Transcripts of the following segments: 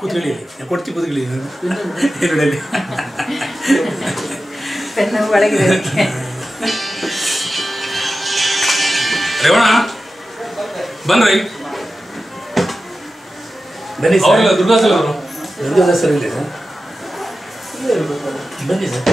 ಕೂತ್ಕೊಳ್ಳಿ. ಕೊಡ್ತಿ ಕೂತ್ಕೊಳ್ಳಿ. ಎರಡಲ್ಲಿ. ರೇವಣ ಬನ್ರಿ. ಬನ್ನಿ ಅವರೆಲ್ಲ ಅವರು ದುರ್ಗಾದಾಸ್ ಸರ್ ಇಲ್ಲ ಬನ್ನಿ ಸರ್.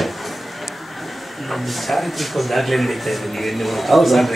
ನಮ್ಮ ಚಾರಿತ್ರಿಕ ಒಂದು ದಾಖಲೆ ನಡೀತಾ ಇದೆ ನೀವು ಹೌದು. ಸರ್.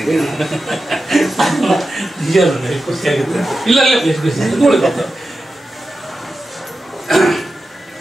ನಿಜ ಖುಷಿಯಾಗುತ್ತೆ ನನಗೆ ಖುಷಿ ಆಗುತ್ತೆ. ಇಲ್ಲ ಇಲ್ಲ. ಎಷ್ಟು ಖುಷಿ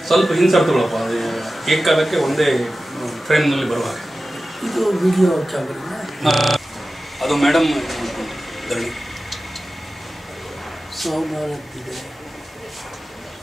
ಸ್ವಲ್ಪ. ಇನ್ಸರ್ಟ್ ತಗೊಳಪ್ಪ ಅದು ಏಕಾಲಕ್ಕೆ ಒಂದೇ ಫ್ರೇಮ್ನಲ್ಲಿ ಬರುವ ಹಾಗೆ. ಇದು ವಿಡಿಯೋ ಅದು ಮೇಡಮ್ ಧರಣಿ.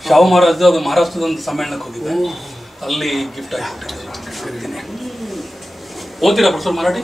ಶಾವು ಮಹಾರಾಜ್ ಅದು ಮಹಾರಾಷ್ಟ್ರದ ಒಂದು ಸಮ್ಮೇಳನಕ್ಕೆ ಹೋಗಿದ್ದೆ. ಅಲ್ಲಿ ಗಿಫ್ಟ್ ಆಗಿ ಓದ್ತೀರಾ ಪ್ರೊಫೆಸರ್ ಮರಾಠಿ?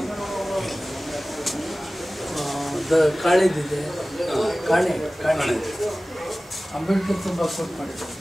ಕಾಳೆದಿದೆ. ಕಾಣೆ ಕಾಣೆ. ಅಂಬೇಡ್ಕರ್ ತುಂಬ ಕೋಟ್ ಮಾಡಿದ್ದಾರೆ.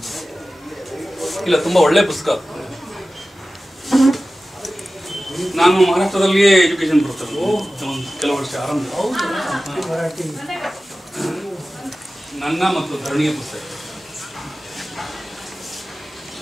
ಇಲ್ಲ, ತುಂಬಾ ಒಳ್ಳೆ ಪುಸ್ತಕ ನಾನು ಮಹಾರಾಷ್ಟ್ರದಲ್ಲಿಯೇ ಎಜುಕೇಶನ್ ಪ್ರೊಫೆಸರ್ ಒಂದು ಕೆಲವು ವರ್ಷ ಆರಂಭ. ನನ್ನ ಮತ್ತು ಧರಣಿಯ ಪುಸ್ತಕ.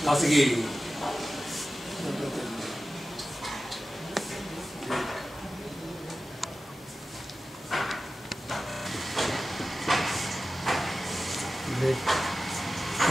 ಖಾಸಗಿ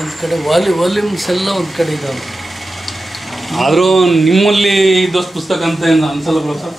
ಒಂದು ಕಡೆ ವಾಲಿ ವಾಲ್ಯೂಮ್ಸ್ ಎಲ್ಲ ಒಂದು ಕಡೆ ಇದಾವೆ. ಆದರೂ ನಿಮ್ಮಲ್ಲಿ ಇದ್ದಷ್ಟು ಪುಸ್ತಕ ಅಂತ ಏನು ಅನ್ಸಲ್ಲ ಸರ್.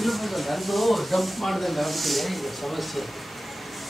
ಇಲ್ಲ ಮೇಡಮ್, ನಂದು ಡಂಪ್ ಮಾಡ್ದಂಗೆ ಆಗ್ತಿದೆ ಈಗ ಸಮಸ್ಯೆ.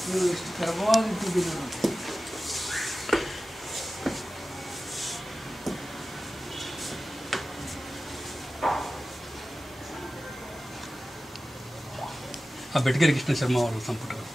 ನೀವು ಇಷ್ಟು ಕ್ರಮವಾಗಿಟ್ಟಿದ್ದೀರಿ ನೋಡಿ ಆ ಬೆಟ್ಗೆರೆ ಕೃಷ್ಣ ಶರ್ಮಾ ಅವರು ಸಂಪುಟಗಳು.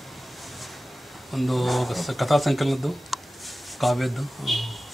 ಒಂದು ಕಥಾ ಸಂಕಲನದ್ದು. ಕಾವ್ಯದ್ದು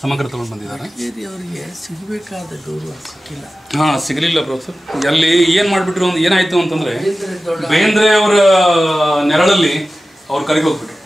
ಸಮಗ್ರ ತಗೊಂಡು ಬಂದಿದ್ದಾರೆ. ಬೇರೆ ಅವರಿಗೆ ಸಿಗಬೇಕಾದ ಗೌರವ ಸಿಕ್ಕಿಲ್ಲ. ಹಾಂ ಸಿಗಲಿಲ್ಲ ಪ್ರೊಫೆಸರ್ ಅಲ್ಲಿ ಏನು ಮಾಡ್ಬಿಟ್ರು ಒಂದು ಏನಾಯಿತು ಅಂತಂದರೆ ಬೇಂದ್ರೆ ಅವರ ನೆರಳಲ್ಲಿ ಅವ್ರು ಕರಿಗೆ ಹೋಗ್ಬಿಟ್ರು.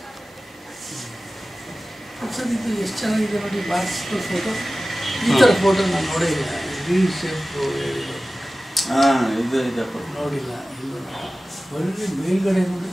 ಸರ್ ಇದು ಎಷ್ಟು ಚೆನ್ನಾಗಿದೆ ನೋಡಿ ಬಾಕ್ಸ್ ಫೋಟೋ ಈ ಥರ ಫೋಟೋ ನಾನು ನೋಡೇ ಇಲ್ಲ ವಿ ಶೇಪ್ ಹಾಂ ಇದು ಇದಪ್ಪ ನೋಡಿಲ್ಲ ಇಲ್ಲ ಬರೀ ಮೇಲ್ಗಡೆ ನೋಡಿ.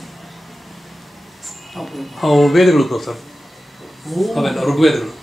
ವೇದಗಳು ಸರ್. ಅವೆಲ್ಲ ಋಗ್ವೇದಗಳು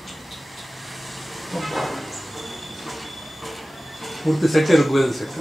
ಪೂರ್ತಿ ಸೆಟ್ಟೆ ಋಗ್ವೇದ ಸೆಟ್.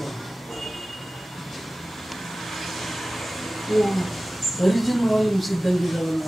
ಅರಿಜಿನ್ ವಾಲ್ಯೂಮ್ಸ್ ಇದ್ದಂಗೆ ಇದಾವಲ್ಲ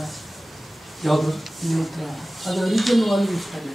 ಯಾವುದು? ನಿಮ್ಮ ಹತ್ರ. ಅದು ಅರಿಜಿನ್ ವಾಲ್ಯೂಮ್ಸ್ ತಾನೆ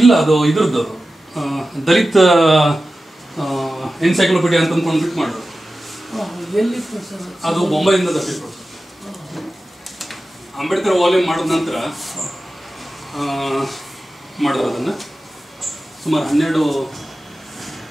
ಇಲ್ಲ ಅದು ಇದ್ರದ್ದು ದಲಿತ ಎನ್ಸೈಕ್ಲೋಪೀಡಿಯಾ ಅಂತ ಅಂದ್ಕೊಂಡು ಬಿಟ್ಟು ಮಾಡೋದು ಅದು ಬೊಂಬೈಯಿಂದ ತಪ್ಪಿತ್ತು ಅಂಬೇಡ್ಕರ್ ವಾಲ್ಯೂಮ್ ಮಾಡಿದ ನಂತರ ಮಾಡಿದ್ರು ಅದನ್ನು. ಸುಮಾರು ಹನ್ನೆರಡು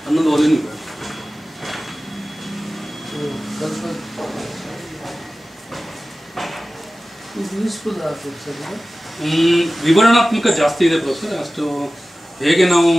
ಹನ್ನೊಂದು ವಾಲ್ಯೂಮ್ ಇದೆ? ವಿವರಣಾತ್ಮಕ ಜಾಸ್ತಿ ಇದೆ ಪ್ರೊಫೆಸರ್ ಅಷ್ಟು ಹೇಗೆ ನಾವು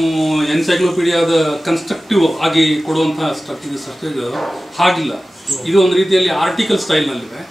ಎನ್ಸೈಕ್ಲೋಪೀಡಿಯಾದ ಕನ್ಸ್ಟ್ರಕ್ಟಿವ್ ಆಗಿ ಕೊಡುವಂತಹ ಸ್ಟ್ರಕ್ಚರ್ ಸ್ಟ್ರಕ್ಚರ್ ಹಾಗಿಲ್ಲ. ಇದು ಒಂದು ರೀತಿಯಲ್ಲಿ ಆರ್ಟಿಕಲ್ ಸ್ಟೈಲ್ನಲ್ಲಿವೆ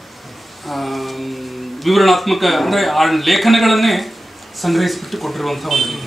ವಿವರಣಾತ್ಮಕ ಅಂದರೆ ಆ ಲೇಖನಗಳನ್ನೇ ಸಂಗ್ರಹಿಸಿಬಿಟ್ಟು ಕೊಟ್ಟಿರುವಂಥ ಒಂದು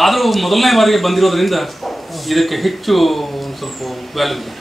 ಆದರೂ ಮೊದಲನೇ ಬಾರಿಗೆ ಬಂದಿರೋದರಿಂದ ಇದಕ್ಕೆ ಹೆಚ್ಚು ಒಂದು ಸ್ವಲ್ಪ ವ್ಯಾಲ್ಯೂ ಇದೆ.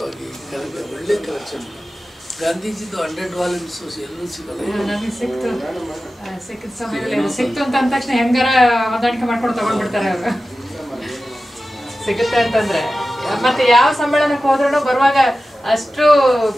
ಹೋಗಿ ಕಲೆ ಒಳ್ಳೆ ಕಲೆಕ್ಷನ್ ಗಾಂಧೀಜಿದು ಹಂಡ್ರೆಡ್ ವಾಲ್ಯೂಮ್ಸ್ ಎಲ್ಲೂ ಸಿಗಲ್ಲ. ನಮಗೆ ಸಿಕ್ತು. ಸಿಕ್ಕಿದ ಸಮಯದಲ್ಲಿ ಸಿಕ್ತು ಅಂತ ಅಂದ ತಕ್ಷಣ ಹೆಂಗಾರ ಹೊಂದಾಣಿಕೆ ಮಾಡ್ಕೊಂಡು ತಗೊಂಡ್ಬಿಡ್ತಾರೆ ಅವರು. ಸಿಗುತ್ತೆ ಅಂತಂದ್ರೆ. ಮತ್ತೆ ಯಾವ ಸಮ್ಮೇಳನಕ್ಕೆ ಹೋದ್ರೂ ಬರುವಾಗ ಅಷ್ಟು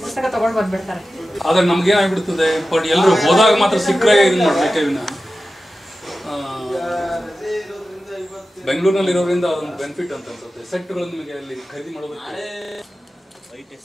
ಪುಸ್ತಕ ತಗೊಂಡು ಬಂದ್ಬಿಡ್ತಾರೆ. ಆದರೆ ನಮ್ಗೆ ಏನಾಗ್ಬಿಡ್ತದೆ ಬಟ್ ಎಲ್ಲರೂ ಹೋದಾಗ ಮಾತ್ರ ಸಿಕ್ಕರೆ ಇದು ಮಾಡ್ಬೇಕೆ ವಿನ ಬೆಂಗಳೂರಿನಲ್ಲಿ ಇರೋದ್ರಿಂದ ಅದೊಂದು ಬೆನಿಫಿಟ್ ಅಂತ ಅನ್ಸುತ್ತೆ. ಸೆಟ್ಗಳು ನಿಮಗೆ ಅಲ್ಲಿ ಖರೀದಿ ಮಾಡೋದಕ್ಕೆ. ahí te.